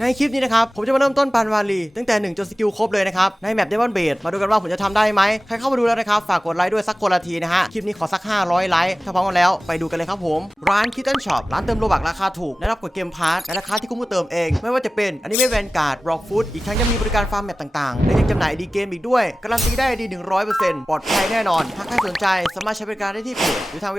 ในคลิปนี้นะครับ ผมจะมาเริ่มต้นปานวาลีตั้งแต่1จนสกิลครบเลยนะครับ ในแมปเดมอนเบดมาดูกันว่าผมจะทำได้ไหม ใครเข้ามาดูแล้วนะครับ ฝากกดไลค์ด้วยสักคนละทีนะฮะ คลิปนี้ขอสัก 500 ไลค์ถ้าพร้อมกันแล้วไปดูกันเลยครับผม ร้าน Kitten Shop ร้านเติมโลบักราคาถูกได้รับกดเกมพาร์ทในราคาที่คุ้มกว่าเติมเอง ไม่ว่าจะเป็นอันนี้ไม่แวนการ์ดบล็อกฟุตอีกทั้งยังมีบริการฟาร์มแมปต่างๆ และยังจำหน่ายดีเกมอีกด้วยการันตีได้ดี100%ปลอดภัยแน่นอนถ้าใครสนใจสามารถใช้บริการได้ที่เพจหรือทางเ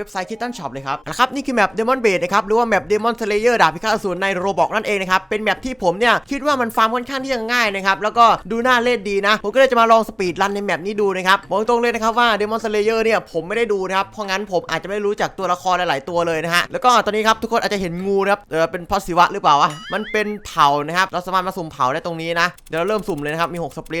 ว็บไซต์ Kitten Shop เลยครับนะครับนี่คือแมป Demon Blade นะครับหรือว่าแมป Demon Slayer ดาบพิฆาตอสูรในโรบอกนั่นเองนะครับเป็นแมปที่ผมเนี่ยคิดว่ามันฟาร์มค่อนข้างที่จะง่ายนะครับแล้วก็ดูน่าเล่นดีนะ ผมก็เลยจะมาลองสปีดรันในแมปนี้ดูนะครับบอกตรงเลยนะครับว่า Demon Slayer เนี่ยผมไม่ได้ดูนะครับเพราะงั้นผมอาจจะไม่รู้จักตัวละครหลาย ๆ ตัวเลยนะฮะแล้วก็ตอนนี้ครับทุกคนอาจจะเห็นงูนะครับเออเป็นพราะศิวะหรือเปล่าวะมันเป็นเผานะครับเราสามารถมาสุ่มเผาได้ตรงนี้นะเดี๋ยวเราเริ่มสุ่มเลยนะครับมี6สปริ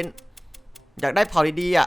นต์อยากได้เผาดีๆอะ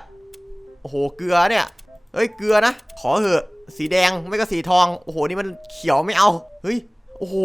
โอ้โหเกลือเนี่ยเฮ้ยเกลือนะ ขอเหอะสีแดงไม่ก็สีทองโอ้โหนี่มันเขียวไม่เอาเฮ้ย โอ้โห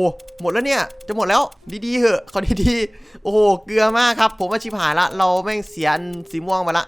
หมดแล้วเนี่ย จะหมดแล้ว ดีๆเหอะขอดีๆ โอ้โห เกลือมากครับ ผมว่าชิบหายละ เราแม่งเสียนสีม่วงไปละ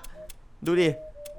ดูดิ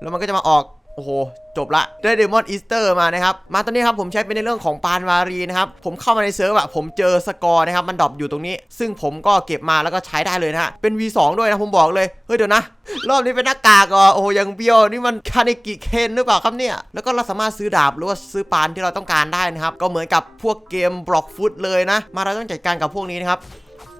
แล้วมันก็จะมาออก โอ้โห จบละได้เดมอนอีสเตอร์มานะครับ มาตอนนี้ครับผมใช้เป็นในเรื่องของปานวารีนะครับ ผมเข้ามาในเซิร์ฟอะผมเจอสกอร์นะครับ มันดรอปอยู่ตรงนี้ ซึ่งผมก็เก็บมาแล้วก็ใช้ได้เลยนะฮะ เป็น V2 ด้วยนะผมบอกเลย เฮ้ยเดี๋ยวนะ รอบนี้เป็นหน้ากากอะโอ้ยังเบี้ยวนี่มันคาเนกิเคนหรือเปล่าครับเนี่ย แล้วก็เราสามารถซื้อดาบหรือว่าซื้อปานที่เราต้องการได้นะครับ ก็เหมือนกับพวกเกมบล็อกฟุตเลยนะ มาเราต้องจัดการกับพวกนี้นะครับ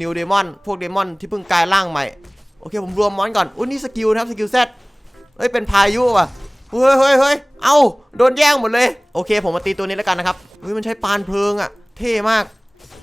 นิวเดมอนพวกเดมอนที่เพิ่งกลายร่างใหม่ โอเคผมรวมมอนก่อนอุ้ยนี่สกิลนะครับสกิลแซดเฮ้ยเป็นพายุว่ะ เฮ้ยเฮ้ยเฮ้ยเอ้าโดนแย่งหมดเลย โอเค ผมมาตีตัวนี้แล้วกันนะครับเฮ้ยมันใช้ปานเพลิงอะเท่มาก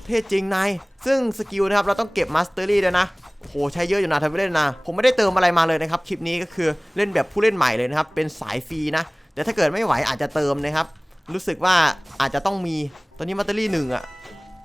เท่จริงนายซึ่งสกิลนะครับเราต้องเก็บมาสเตอรี่ด้วยนะโหใช้เยอะอยู่นะทำไม่เล่นนะ ผมไม่ได้เติมอะไรมาเลยนะครับ คลิปนี้ก็คือเล่นแบบผู้เล่นใหม่เลยนะครับ เป็นสายฟรีนะ แต่ถ้าเกิดไม่ไหวอาจจะเติมนะครับ รู้สึกว่าอาจจะต้องมี ตอนนี้มาสเตอรี่หนึ่งอะ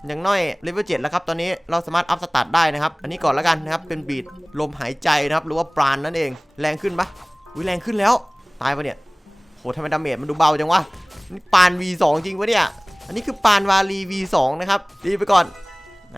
อย่างน้อยเลเวล7แล้วครับ ตอนนี้เราสามารถอัพสตาร์ทได้นะครับ อันนี้ก่อนแล้วกันนะครับ เป็นบีดลมหายใจนะครับ หรือว่าปราณนั่นเอง แรงขึ้นปะอุ้ยแรงขึ้นแล้ว ตายปะเนี่ยโหทำไมดาเมจมันดูเบาจังวะนี่ปาน V2 จริงปะเนี่ย อันนี้คือปานวาลี V2 นะครับดีไปก่อน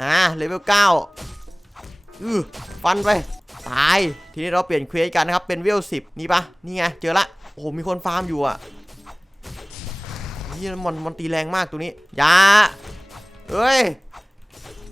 อ่าเลเวล9อือฟันไปตาย ทีนี้เราเปลี่ยนเควสกันนะครับ เป็นเวล10 นี่ปะนี่ไง เจอละ โอ้โห มีคนฟาร์มอยู่อะนี่มันมันตีแรงมากตัวนี้ยาเฮ้ย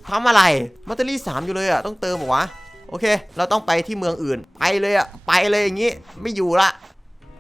ทำอะไรมัตเตอรี่3อยู่เลยอะ ต้องเติมหรอวะ โอเค เราต้องไปที่เมืองอื่น ไปเลยอะ ไปเลยอย่างงี้ ไม่อยู่ละ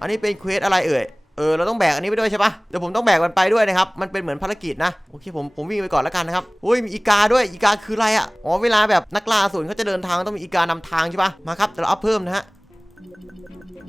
อันนี้เป็นเควสอะไรเอ่ย เออเราต้องแบกอันนี้ไปด้วยใช่ปะเดี๋ยวผมต้องแบกมันไปด้วยนะครับ มันเป็นเหมือนภารกิจนะ โอเคผมผมวิ่งไปก่อนแล้วกันนะครับอุ้ยมีอีกาด้วย อีกาคืออะไรอะ่ะ อ๋อเวลาแบบนักล่าอสูนเขาจะเดินทางต้องมีอีกานำทางใช่ปะมาครับเดี๋ยวเราอัพเพิ่มนะฮะ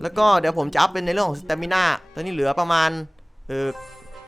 แล้วก็เดี๋ยวผมจะอัพเป็นในเรื่องของสเตมิน่าตอนนี้เหลือประมาณ เออ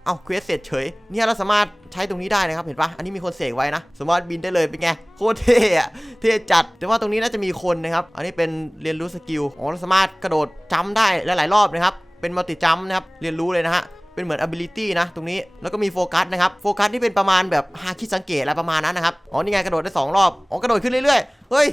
เอ้าเควสเสร็จเฉย เนี่ยเราสามารถใช้ตรงนี้ได้นะครับ เห็นปะอันนี้มีคนเสกไว้นะ สามารถบินได้เลยเป็นไง โคตรเท่อะเท่จัด แต่ว่าตรงนี้น่าจะมีคนนะครับ อันนี้เป็นเรียนรู้สกิล อ๋อเราสามารถกระโดดจัมป์ได้หลายๆรอบนะครับ เป็นมัลติจัมนะครับ เรียนรู้เลยนะฮะเป็นเหมือน ability นะ ตรงนี้แล้วก็มีโฟกัสนะครับโฟกัสที่เป็นประมาณแบบฮาคิดสังเกตอะไรประมาณนั้นนะครับอ๋อนี่ไงกระโดดได้สองรอบอ๋อกระโดดขึ้นเรื่อยๆเฮ้ย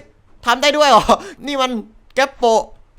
ทำได้ด้วยเหรอนี่มันแกปโป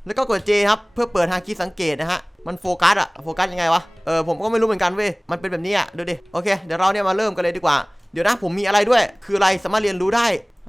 แล้วก็กด J ครับเพื่อเปิดฮาคิสังเกตนะฮะ มันโฟกัสอะโฟกัสยังไงวะ เออผมก็ไม่รู้เหมือนกันเว้ย มันเป็นแบบนี้อะดูดิ โอเค เดี๋ยวเราเนี่ยมาเริ่มกันเลยดีกว่า เดี๋ยวนะผมมีอะไรด้วย คืออะไรสามารถเรียนรู้ได้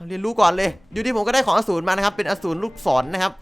เรียนรู้ก่อนเลย อยู่ที่ผมก็ได้ของอสูรมานะครับ เป็นอสูรลูกศรนะครับ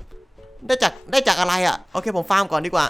ได้จากได้จากอะไรอะโอเคผมฟาร์มก่อนดีกว่า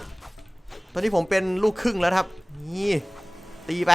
ตอนนี้ผมเป็นลูกครึ่งแล้วครับ นี่ตีไป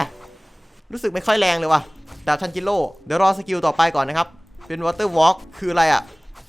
รู้สึกไม่ค่อยแรงเลยว่ะ ดาบชันจิโร่ เดี๋ยวรอสกิลต่อไปก่อนนะครับ เป็นวอเตอร์วอล์กคืออะไรอะ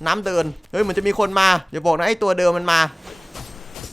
น้ำเดิน เฮ้ยเหมือนจะมีคนมาอย่าบอกนะไอตัวเดิมมันมา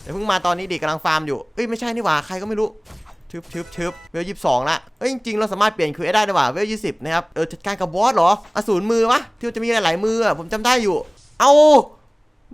เดี๋ยวเพิ่งมาตอนนี้ดิกำลังฟาร์มอยู่เอ้ยไม่ใช่นี่หว่าใครก็ไม่รู้ทึบทึบทึบเวลยี่สิบสองละเอ้ยจริงๆเราสามารถเปลี่ยนคิวได้ด้วยว่ะเวลยี่สิบนะครับเออจัดการกับบอสเหรออสูรมือวะที่มันจะมีหลายๆมืออผมจำได้อยู่ เอา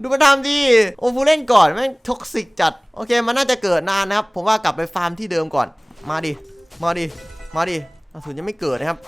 ดูมาทำดิโอ้ผู้เล่นก่อนแม่งท็อกซิกจัดโอเคมันน่าจะเกิดนานนะครับผมว่ากลับไปฟาร์มที่เดิมก่อน มาดิมาดิมาดิอสูรยังไม่เกิดนะครับ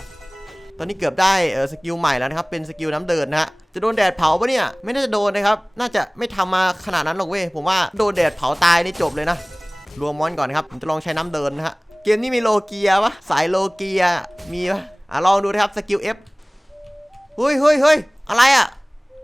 ตอนนี้เกือบได้เออสกิลใหม่แล้วนะครับเป็นสกิลน้ำเดินนะฮะ จะโดนแดดเผาปะเนี่ย ไม่น่าจะโดนนะครับ น่าจะไม่ทำมาขนาดนั้นหรอกเว้ย ผมว่าโดนแดดเผาตายนี่จบเลยนะ รวมมอนก่อนครับ ผมจะลองใช้น้ำเดินนะฮะ เกมนี้มีโลเกียปะสายโลเกีย มีปะอะลองดูนะครับ สกิล F เฮ้ยเฮ้ยเฮ้ยอะไรอะ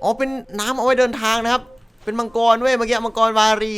อ๋อ เป็นน้ำเอาไว้เดินทางนะครับ เป็นมังกรเว้ย เมื่อกี้มังกรวารี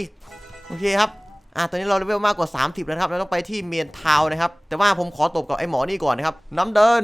โอเคครับอะตอนนี้เราเลเวลมากกว่า 30 แล้วครับ เราต้องไปที่เมียนทาวนะครับ แต่ว่าผมขอตบกับไอ้หมอนี่ก่อนนะครับ น้ำเดิน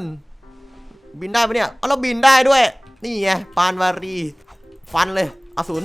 บินได้ปะเนี่ยเอาเราบินได้ด้วย นี่ไงปานวารี ฟันเลยอสูร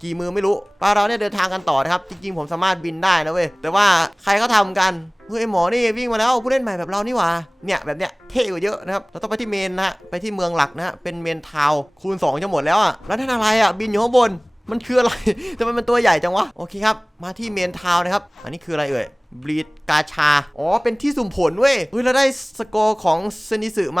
กี่มือไม่รู้ปลาเราเนี่ยเดินทางกันต่อนะครับ จริงๆผมสามารถบินได้นะเว้ย แต่ว่าใครเขาทำกันเฮ้ยหมอนี่วิ่งมาแล้วผู้เล่นใหม่แบบเรานี่หว่า เนี่ยแบบเนี้ยเท่กว่าเยอะนะครับ เราต้องไปที่เมนนะฮะ ไปที่เมืองหลักนะฮะ เป็นเมนทาวคูณ2จะหมดแล้วอะ แล้วนั่นอะไรอะ บินอยู่ข้างบน มันคืออะไรทำไมมันตัวใหญ่จังวะ โอเคครับ มาที่เมนทาวนะครับ อันนี้คืออะไรเอ่ย บลีดกาชา อ๋อ เป็นที่สุ่มผลเว้ยเฮ้ยเราได้สกอร์ของเซนิสึม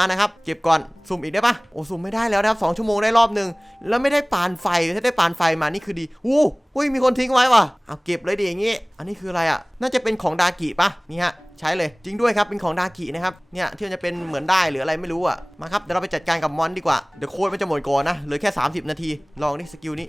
านะครับ เก็บก่อน สุ่มอีกได้ปะโอ้ สุ่มไม่ได้แล้วนะครับ2ชั่วโมงได้รอบหนึ่งแล้วไม่ได้ปานไฟ ถ้าได้ปานไฟมานี่คือดีอู้หุ้ยมีคนทิ้งไว้ว่ะ เอาเก็บเลยดิอย่างงี้ อันนี้คืออะไรอะ น่าจะเป็นของดากิปะนี่ฮะ ใช้เลย จริงด้วยครับ เป็นของดากินะครับ เนี่ยที่มันจะเป็นเหมือนได้หรืออะไรไม่รู้อะ มาครับ เดี๋ยวเราไปจัดการกับมอนดีกว่า เดี๋ยวโค้ดมันจะหมดก่อนนะ เหลือแค่ 30 นาที ลองนี่สกิลนี้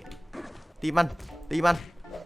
ตีมัน ตีมัน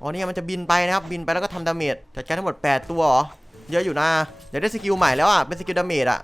อ๋อเนี่ยมันจะบินไปนะครับ บินไปแล้วก็ทำดาเมจจัดการทั้งหมด 8 ตัวเหรอ เยอะอยู่นะอยากได้สกิลใหม่แล้วอะ เป็นสกิลดาเมจอะ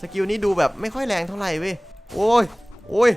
สกิลนี้ดูแบบไม่ค่อยแรงเท่าไหร่เว้ย โอ้ย โอ้ย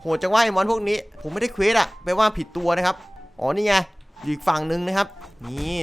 โหดจังว่าไอ้มอนพวกนี้ ผมไม่ได้เควสอะแปลว่าผิดตัวนะครับ อ๋อนี่ไงอยู่อีกฝั่งหนึ่งนะครับ นี่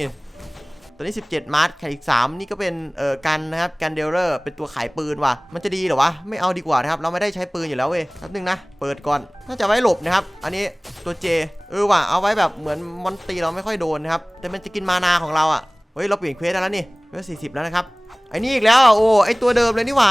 ตัวนี้ 17 มาร์ทไข่อีก 3 นี่ก็เป็นเอ่อกันนะครับกันเดลเลอร์เป็นตัวขายปืนว่ะ มันจะดีเหรอวะ ไม่เอาดีกว่านะครับ เราไม่ได้ใช้ปืนอยู่แล้วเว้ยแป๊บนึงนะ เปิดก่อน น่าจะไว้หลบนะครับ อันนี้ตัวเจเออว่ะ เอาไว้แบบเหมือนมอนตีเราไม่ค่อยโดนนะครับ แต่มันจะกินมานาของเราอะ เฮ้ย เราเปลี่ยนเควสแล้วนี่เควส40แล้วนะครับ ไอ้นี่อีกแล้วอะโอ้ ไอตัวเดิมเลยนี่ว่า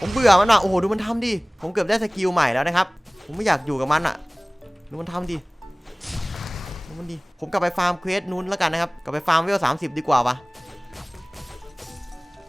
ผมเบื่อมันอะ โอ้โห ดูมันทำดิ ผมเกือบได้สกิลใหม่แล้วนะครับ ผมไม่อยากอยู่กับมันอะ ดูมันทำดิ มันดิผมกลับไปฟาร์มเควสนู้นแล้วกันนะครับ กลับไปฟาร์มเวล30ดีกว่าปะ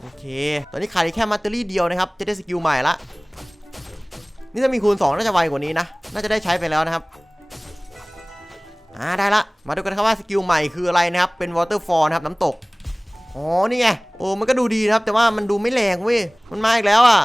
โอเค ตอนนี้ขาดอีกแค่มัตเตอรี่เดียวนะครับ จะได้สกิลใหม่ละ นี่ถ้ามีคูณ2น่าจะไวกว่านี้นะ น่าจะได้ใช้ไปแล้วนะครับ อ่าได้ละ มาดูกันครับว่าสกิลใหม่คืออะไรนะครับ เป็น waterfall นะครับ น้ำตก อ๋อ นี่ไง โอ้ มันก็ดูดีนะครับ แต่ว่ามันดูไม่แรงเว้ย มันมาอีกแล้วอะ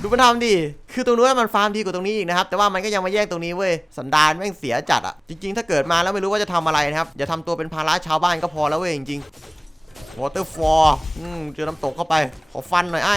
ดูมันทำดิ คือตรงนู้นมันฟาร์มดีกว่าตรงนี้อีกนะครับ แต่ว่ามันก็ยังมาแย่งตรงนี้เว้ย สันดานแม่งเสียจัดอะจริงๆ ถ้าเกิดมาแล้วไม่รู้ว่าจะทำอะไรนะครับ อย่าทำตัวเป็นภาระชาวบ้านก็พอแล้วเว้ยจริงๆ waterfall อืมเจอน้ำตกเข้าไป ขอฟันหน่อยไอ้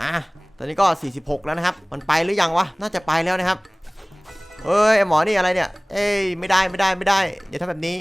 อะตอนนี้ก็ 46 แล้วนะครับ มันไปหรือยังวะ น่าจะไปแล้วนะครับ เอ้ยหมอนี่อะไรเนี่ย เอ้ยไม่ได้ไม่ได้ไม่ได้ อย่าทำแบบนี้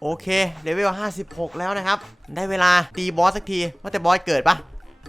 โอเคเลเวล 56 แล้วนะครับ ได้เวลาตีบอสสักทีว่าแต่บอสเกิดปะ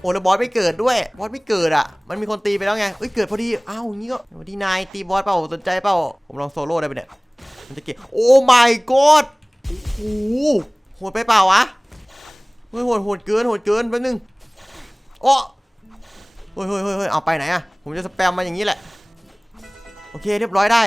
อ้แล้วบอสไม่เกิดด้วย บอสไม่เกิดอะ มันมีคนตีไปแล้วไงเอ้ยเกิดพอดีอ้าวอย่างงี้ก็สวัสดีนายตีบอสเปล่าสนใจเปล่า ผมลองโซโล่ได้ไปเนี่ย มันจะเก่งโอ้ my god โอ้โหโหดไปเปล่าวะเฮ้ยโหดโหดเกินโหดเกินแป๊บนึงโอ้เฮ้ยเฮ้ยเฮ้ยเฮ้ยเอาไปไหนอะผมจะสแปมมาอย่างนี้แหละ โอเคเรียบร้อยได้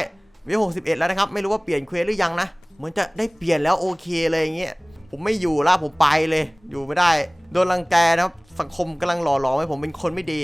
เวล61แล้วนะครับ ไม่รู้ว่าเปลี่ยนเควสหรือยังนะ เหมือนจะได้เปลี่ยนแล้วโอเคเลยอย่างเงี้ย ผมไม่อยู่ละผมไปเลย อยู่ไม่ได้ โดนรังแกนะครับ สังคมกำลังหล่อหลอมให้ผมเป็นคนไม่ดี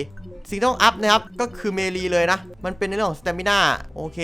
สิ่งต้องอัพนะครับ ก็คือเมลีเลยนะ มันเป็นในเรื่องของสเตมิน่าโอเค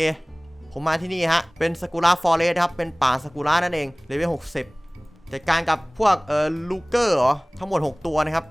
ผมมาที่นี่ฮะ เป็นสกุระฟอเรสครับ เป็นป่าสกุระนั่นเองเลเวล60จัดการกับพวกเอ่อลูเกอร์เหรอ ทั้งหมด 6 ตัวนะครับ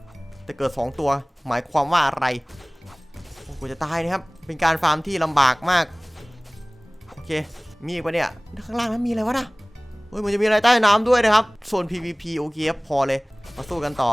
แต่เกิด 2 ตัว หมายความว่าอะไรโอ้กูจะตายนะครับ เป็นการฟาร์มที่ลำบากมาก โอเค มีอีกปะเนี่ย ข้างล่างนั้นมีอะไรวะนะเฮ้ยมันจะมีอะไรใต้น้ำด้วยนะครับ โซน PVP โอเคครับพอเลย มาสู้กันต่อ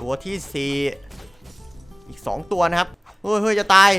ตัวที่ 4 อีก 2 ตัวนะครับ เฮ้ยเฮ้ยจะตาย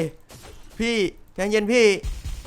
พี่ใจเย็นพี่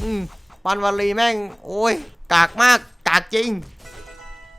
อืมปันวารีแม่ง โอ้ย กากมาก กากจริง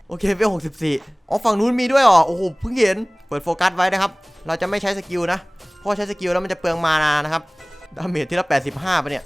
โอเคเวล64อ๋อ ฝั่งนู้นมีด้วยเหรอโอ้โห เพิ่งเห็น เปิดโฟกัสไว้นะครับ เราจะไม่ใช้สกิลนะ เพราะใช้สกิลแล้วมันจะเปลืองมานานะครับ ดาเมจที่ละ85ปะเนี่ย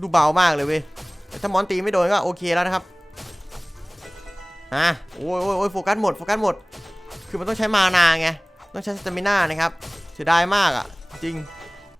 ดูเบามากเลยเว้ย แต่ถ้ามอนตีไม่โดนก็โอเคแล้วนะครับ อะ โอ้ยโอ้ยโอ้ยโฟกัสหมด โฟกัสหมด คือมันต้องใช้มานาไง ต้องใช้สเตมิน่านะครับเสียดายมากอะ จริง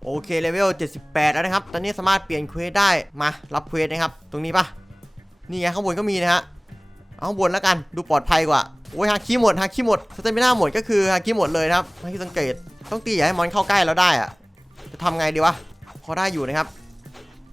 โอเคเลเวล 78 แล้วนะครับ ตอนนี้สามารถเปลี่ยนเควสได้มารับเควสนะครับ ตรงนี้ปะนี่ไงข้างบนก็มีนะฮะเอาข้างบนแล้วกันดูปลอดภัยกว่าโอ้ยฮาคิหมดฮาคิหมดสเตมิน่าหมดก็คือฮาคิหมดเลยนะครับฮาคิสังเกตต้องตีอย่าให้มอนเข้าใกล้เราได้อะจะทำไงดีวะพอได้อยู่นะครับ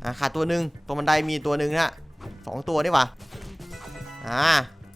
อ่าขาดตัวหนึ่งตรงบันไดมีตัวหนึ่งนะฮะสองตัวนี่หว่าอ่า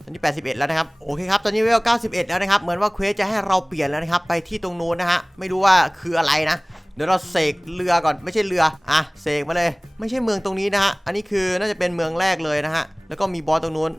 ตอนนี้ 81 แล้วนะครับ โอเคครับ ตอนนี้เวล 91 แล้วนะครับ เหมือนว่าเควสจะให้เราเปลี่ยนแล้วนะครับ ไปที่ตรงนู้นนะฮะ ไม่รู้ว่าคืออะไรนะ เดี๋ยวเราเสกเรือก่อน ไม่ใช่เรือ อะ เสกมาเลย ไม่ใช่เมืองตรงนี้นะฮะ อันนี้คือน่าจะเป็นเมืองแรกเลยนะฮะ แล้วก็มีบอสตรงนู้น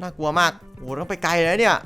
น่ากลัวมาก โอ้โหต้องไปไกลเลยเนี่ย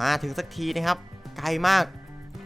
มาถึงสักทีนะครับ ไกลมาก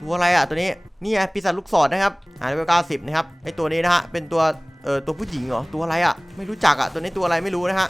ตัวอะไรอะตัวนี้ นี่ไงปีศาจลูกศรนะครับ หาเลเวล 90 นะครับ ไอตัวนี้นะฮะ เป็นตัว เอ่อ ตัวผู้หญิงเหรอ ตัวอะไรอะ ไม่รู้จักอะ ตัวนี้ตัวอะไรไม่รู้นะฮะ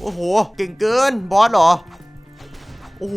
โอ้โห เก่งเกิน บอสเหรอ โอ้โห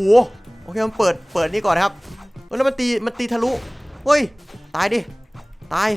โอเค มันเปิด เปิดนี่ก่อนนะครับเออแล้วมันตี มันตีทะลุ เฮ้ย ตายดิ ตาย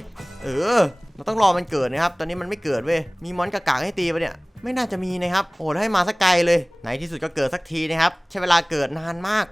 เออ เราต้องรอมันเกิดนะครับ ตอนนี้มันไม่เกิดเว้ย มีมอนกากากให้ตีปะเนี่ย ไม่น่าจะมีนะครับ โอ้ให้มาสักไกลเลย ไหนที่สุดก็เกิดสักทีนะครับ ใช้เวลาเกิดนานมาก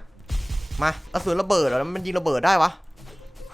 มาอสูรระเบิดเหรอแล้วมันยิงระเบิดได้วะ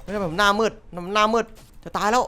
ไม่ใช่แบบหน้ามืดมันหน้ามืด จะตายแล้ว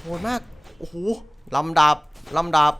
โหดมาก โอ้โหลำดาบลำดาบ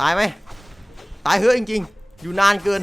ตายไหม ตายเฮ้อะจริงๆ อยู่นานเกิน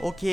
โอเค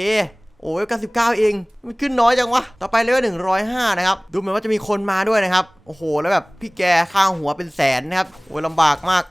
โอ้ย99เองมันขึ้นน้อยจังวะ ต่อไปเลเวล105นะครับ ดูเหมือนว่าจะมีคนมาด้วยนะครับ โอ้โห แล้วแบบพี่แกข้างหัวเป็นแสนนะครับ โอ้ยลำบากมาก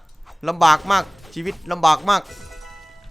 ลำบากมาก ชีวิตลำบากมาก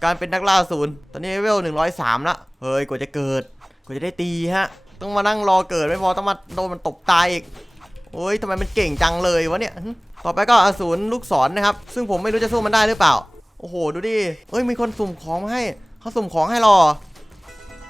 การเป็นนักล่าศูนย์ ตอนนี้เลเวล103ละ เฮ้ย กว่าจะเกิด กว่าจะได้ตีฮะ ต้องมานั่งรอเกิดไม่พอต้องมาโดนมันตบตายอีกโอ้ยทำไมมันเก่งจังเลยวะเนี่ย ต่อไปก็อสูรลูกศรนะครับ ซึ่งผมไม่รู้จะสู้มันได้หรือเปล่า โอ้โห ดูดิเอ้ย มีคนสุ่มของมาให้ เขาสุ่มของให้เราเอ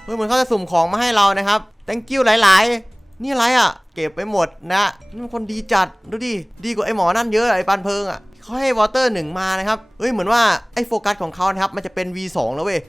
เฮ้ยเหมือนเขาจะสุ่มของมาให้เรานะครับ thank you หลาย ๆ นี่อะไรอะ เก็บไปหมดนะนี่มันคนดีจัด ดูดิ ดีกว่าไอ้หมอนั่นเยอะไอ้ปันเพิงอะเขาให้วอเตอร์หนึ่งมานะครับ เฮ้ย เหมือนว่าไอ้โฟกัสของเขานะครับ มันจะเป็น V2 แล้วเว้ย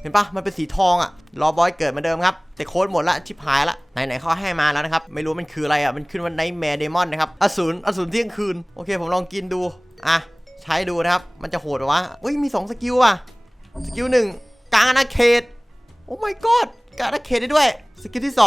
เห็นปะมันเป็นสีทองอะรอบอยเกิดมาเดิมครับ แต่โค้ดหมดละ ชิบหายละ ไหน ๆเขาให้มาแล้วนะครับ ไม่รู้มันคืออะไรอะมันขึ้นวันไนแมร์เดมอนนะครับ อสูร อสูรเที่ยงคืน โอเค ผมลองกินดู อะ ใช้ดูนะครับ มันจะโหดวะเฮ้ย มี 2 สกิลว่ะ สกิลหนึ่งกลางอาณาเขต โอ้ my god กลางอาณาเขตได้ด้วย สกิลที่ 2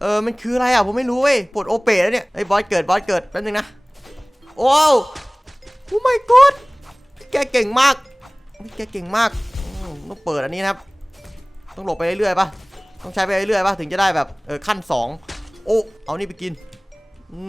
เออ มันคืออะไรอะ ผมไม่รู้เว้ย ปวดโอเปะแล้วเนี่ยไอ้ยบอสเกิด บอสเกิด แป๊บนึงนะ โอ้วโอ้ my god แกเก่งมาก แกเก่งมาก ต้องเปิดอันนี้นะครับ ต้องหลบไปเรื่อยๆป่ะ ต้องใช้ไปเรื่อยๆป่ะ ถึงจะได้แบบ เออขั้น 2 โอ้ เอานี่ไปกิน อื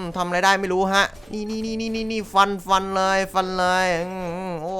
มทำอะไรได้ไม่รู้ฮะ นี่นี่นี่นี่นี่นี่ฟันฟันเลยฟันเลยอืมโอ้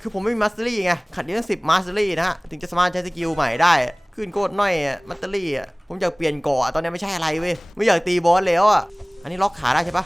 คือผมไม่มีมาสเตอรี่ไงขัดนี้ต้องสิบมาสเตอรี่นะฮะ ถึงจะสามารถใช้สกิลใหม่ได้ขึ้นโคตรน้อยอะมาสเตอรี่อะผมอยากเปลี่ยนเกาะตอนนี้ไม่ใช่อะไรเว้ยไม่อยากตีบอสแล้วอะ อันนี้ล็อกขาได้ใช่ปะ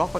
ล็อกไป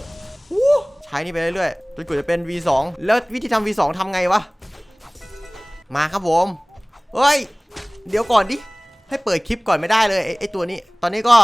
อู้ใช้นี่ไปเรื่อยๆจนกว่าจะเป็น V2 แล้ววิธีทำ V2 ทำไงวะมาครับผมเฮ้ย เดี๋ยวก่อนดิให้เปิดคลิปก่อนไม่ได้เลยไอไอตัวนี้ ตอนนี้ก็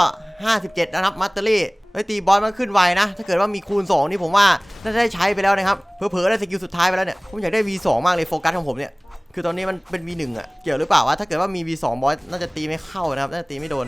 57 นะครับมัตเตอรี่ไอตีบอสมันขึ้นไวนะ ถ้าเกิดว่ามีคูณ 2 นี่ผมว่าน่าจะได้ใช้ไปแล้วนะครับ เผลอๆได้สกิลสุดท้ายไปแล้วเนี่ย ผมอยากได้ V2 มากเลยโฟกัสของผมเนี่ย คือตอนนี้มันเป็น V1 อะ เกี่ยวหรือเปล่าวะ ถ้าเกิดว่ามี V2 บอสน่าจะตีไม่เข้านะครับ น่าจะตีไม่โดน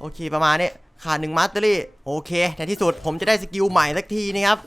โอเคประมาณนี้ขาดหนึ่งมัตเตอรี่ โอเคในที่สุดผมจะได้สกิลใหม่สักทีนะครับ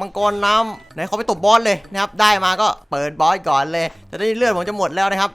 มังกรน้ำไหนเขาไปตบบอสเลยนะครับ ได้มาก็เปิดบอสก่อนเลย แต่ตอนนี้เลือดผมจะหมดแล้วนะครับ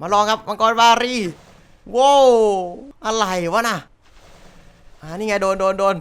มาลองครับมังกรวารีว้าวอะไรวะน่ะ อ่านี่ไงโดนโดนโดน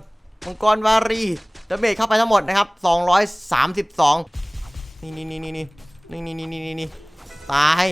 มังกรวารีดาเมจเข้าไปทั้งหมดนะครับ 232 นี่นี่นี่นี่นี่นี่นี่นี่นี่นี่ตาย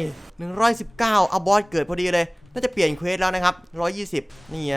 119เอาบอสเกิดพอดีเลย น่าจะเปลี่ยนเควสแล้วนะครับ 120 นี่ไง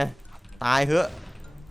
ตายเหอะ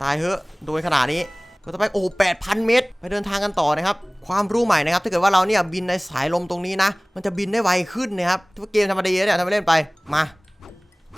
ตายเหอะโดนขนาดนี้ก็ต่อไปโอ้8,000เมตร ไปเดินทางกันต่อนะครับ ความรู้ใหม่นะครับ ถ้าเกิดว่าเราเนี่ยบินในสายลมตรงนี้นะ มันจะบินได้ไวขึ้นนะครับทุกเกมธรรมดาเนี่ยทำไปเล่นไป มา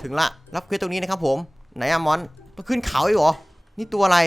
ถึงละ รับเควสตรงนี้นะครับผม ไหนอะมอน ต้องขึ้นเขาอีกเหรอ นี่ตัวอะไร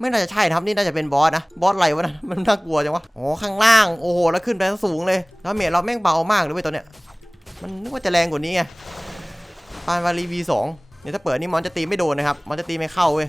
ไม่น่าจะใช่ครับ นี่น่าจะเป็นบอสนะ บอสอะไรวะนะมันน่ากลัวจังวะ อ๋อ ข้างล่าง โอ้โห แล้วขึ้นไปสูงเลย แล้วเมจเราแม่งเบามากเลยเว้ยตัวเนี้ย มันนึกว่าจะแรงกว่านี้ไงปานวารีวีสองเนี่ยถ้าเปิดนี่มอนจะตีไม่โดนนะครับ มอนจะตีไม่เข้าเว้ย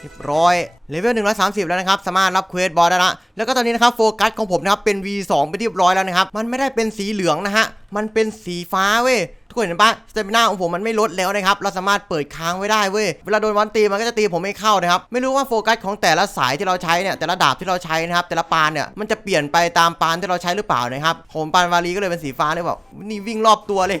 เรียบร้อยเลเวล130 แล้วนะครับ สามารถรับเควสบอสได้ละแล้วก็ตอนนี้นะครับโฟกัสของผมนะครับเป็น V2 ไปเรียบร้อยแล้วนะครับ มันไม่ได้เป็นสีเหลืองนะฮะ มันเป็นสีฟ้าเว้ย ทุกคนเห็นปะสเตมินาของผมมันไม่ลดแล้วนะครับ เราสามารถเปิดค้างไว้ได้เว้ย เวลาโดนวันตีมันก็จะตีผมไม่เข้านะครับ ไม่รู้ว่าโฟกัสของแต่ละสายที่เราใช้เนี่ย แต่ละดาบที่เราใช้นะครับ แต่ละปานเนี่ย มันจะเปลี่ยนไปตามปานที่เราใช้หรือเปล่านะครับ ผมปานวารีก็เลยเป็นสีฟ้าเลยแบบนี่วิ่งรอบตัวเลย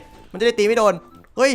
มันจะได้ตีไม่โดน เฮ้ย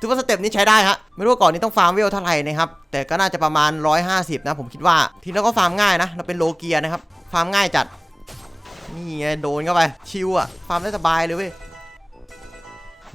ถือว่าสเต็ปนี้ใช้ได้ฮะ ไม่รู้ว่าก่อนนี้ต้องฟาร์มเวลเท่าไหร่นะครับ แต่ก็น่าจะประมาณ 150 นะผมคิดว่า ทีนี้ก็ฟาร์มง่ายนะ เราเป็นโลเกียนะครับ ฟาร์มง่ายจัด นี่ไงโดนเข้าไป ชิวอะฟาร์มได้สบายเลยเว้ย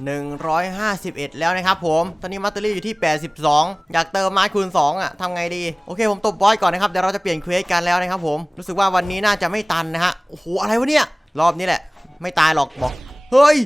151 แล้วนะครับผมตอนนี้มัตเตอรี่อยู่ที่ 82 อยากเติมไม้คูณ2อะทำไงดีโอเคผมตบบอสก่อนนะครับเดี๋ยวเราจะเปลี่ยนเควสกันแล้วนะครับผมรู้สึกว่าวันนี้น่าจะไม่ตันนะฮะโอ้โหอะไรวะเนี่ยรอบนี้แหละ ไม่ตายหรอกบอกเฮ้ย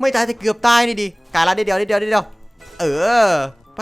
ไม่ตายแต่เกือบตายนี่ดิกายละเดียวเดียวเดียวเออ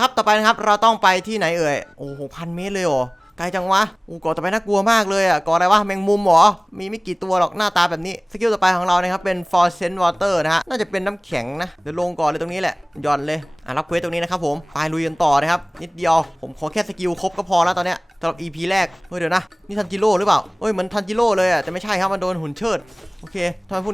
ครับต่อไปนะครับเราต้องไปที่ไหนเอ่ยโอ้โหพันเมตรเลยเหรอ ไกลจังวะอ้ก่อต่อไปน่ากลัวมากเลยอะก่ออะไรวะแมงมุมเหรอ มีไม่กี่ตัวหรอกหน้าตาแบบนี้ สกิลต่อไปของเรานะครับเป็น for s e n water นะฮะ น่าจะเป็นน้ำแข็งนะ เดี๋ยวลงก่อนเลยตรงนี้แหละหย่อนเลยอะรับเควสตรงนี้นะครับผมไปลุยกันต่อนะครับ นิดเดียว ผมขอแค่สกิลครบก็พอแล้วตอนเนี้ยสำหรับ EP แรกเฮ้ยเดี๋ยวนะ นี่ทันจิโร่หรือเปล่าเฮ้ยเหมือนทันจิโร่เลยอะแต่ไม่ใช่ครับมันโดนหุ่นเชิดโอเคทำไมพวก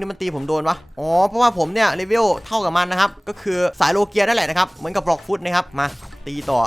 นี้มันตีผมโดนวะอ๋อเพราะว่าผมเนี่ยเลเวลเท่ากับมันนะครับก็คือสายโลเกียนั่นแหละนะครับเหมือนกับบล็อกฟุตนะครับมาตีต่อ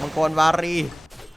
มังกรวารี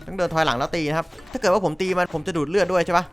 ต้องเดินถอยหลังแล้วตีนะครับ ถ้าเกิดว่าผมตีมันผมจะดูดเลือดด้วยใช่ปะ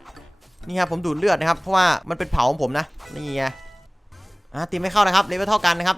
นี่ครับผมดูดเลือดนะครับ เพราะว่ามันเป็นเผาของผมนะ นี่ไงอะตีไม่เข้านะครับเลเวลเท่ากันนะครับ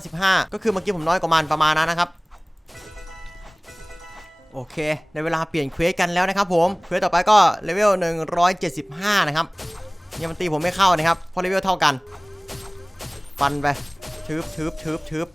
155 ก็คือเมื่อกี้ผมน้อยกว่ามันประมาณนั้นนะครับ โอเค ในเวลาเปลี่ยนเควสกันแล้วนะครับผมเควสต่อไปก็เลเวล 175 นะครับยังมันตีผมไม่เข้านะครับเพราะเลเวลเท่ากัน ฟันไปทึบทึบทึบทึบ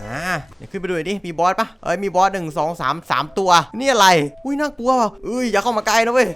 อ่าเดี๋ยวขึ้นไปดูหน่อยดิ มีบอสปะเอ้ย มีบอสหนึ่งสองสามสามตัว นี่อะไร อุ้ยน่ากลัวว่ะเอ้ย อย่าเข้ามาใกล้นะเว้ย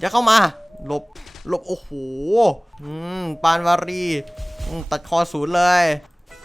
อย่าเข้ามา หลบ หลบ โอ้โห อืม ปานวารีตัดคอศูนย์เลย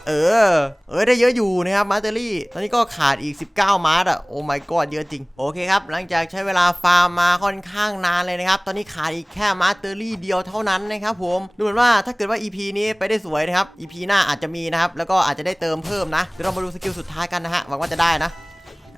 เออ เออได้เยอะอยู่นะครับมาสเตอรี่ ตอนนี้ก็ขาดอีก 19 มาร์ทอะ โอ้ my god เยอะจริง โอเคครับ หลังจากใช้เวลาฟาร์มมาค่อนข้างนานเลยนะครับ ตอนนี้ขาดอีกแค่มาสเตอรี่เดียวเท่านั้นนะครับผม ดูเหมือนว่าถ้าเกิดว่า EP นี้ไปได้สวยนะครับ EP หน้าอาจจะมีนะครับ แล้วก็อาจจะได้เติมเพิ่มนะ เดี๋ยวเรามาดูสกิลสุดท้ายกันนะฮะ หวังว่าจะได้นะ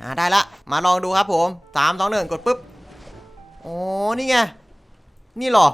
อ่า ได้ละ มาลองดูครับผม3 2 1กดปุ๊บโอ้นี่ไง นี่หรอ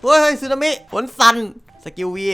เฮ้ยเฮ้ยซึนามิฝนสั่นสกิลวี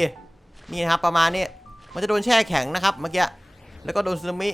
นี่นะครับประมาณนี้ มันจะโดนแช่แข็งนะครับเมื่อกี้แล้วก็โดนซึนามิ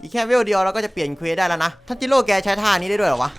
อีกแค่เวลเดียวเราก็จะเปลี่ยนเควสได้แล้วนะทันจิโร่แกใช้ท่านี้ได้ด้วยเหรอวะ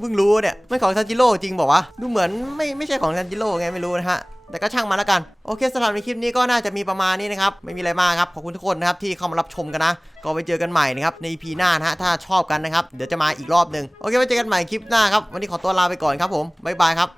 เพิ่งรู้เนี่ยไม่ของทันจิโร่จริงบอกว่าวะดูเหมือนไม่ไม่ใช่ของทันจิโร่ไงไม่รู้นะฮะแต่ก็ช่างมาแล้วกัน โอเคสำหรับในคลิปนี้ก็น่าจะมีประมาณนี้นะครับ ไม่มีอะไรมากครับ ขอบคุณทุกคนนะครับ ที่เข้ามารับชมกันนะ ก็ไปเจอกันใหม่นะครับ ใน EP หน้านะฮะ ถ้าชอบกันนะครับ เดี๋ยวจะมาอีกรอบหนึ่งโอเคไว้เจอกันใหม่คลิปหน้าครับ วันนี้ขอตัวลาไปก่อนครับผม บ๊ายบายครับ